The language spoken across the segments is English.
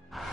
Mission complete.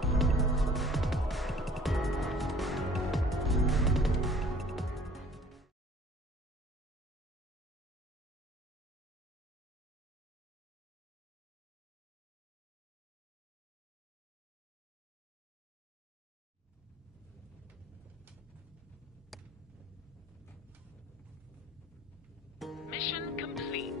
Mission complete.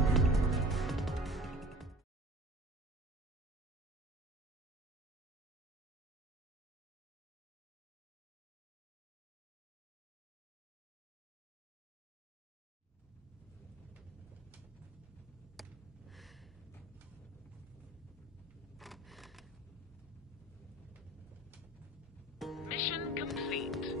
complete.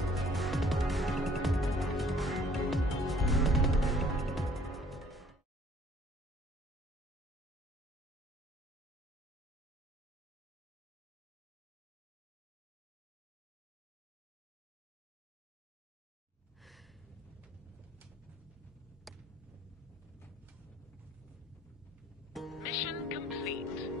Mission complete.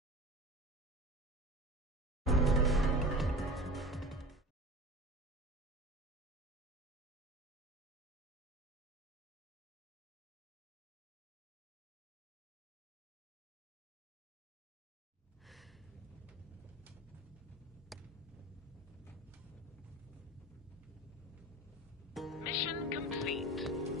Mission complete.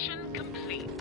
Mission complete.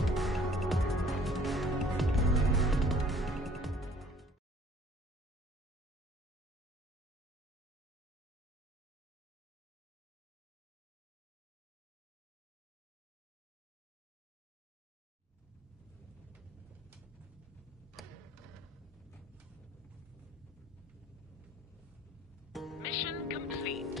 Mission complete.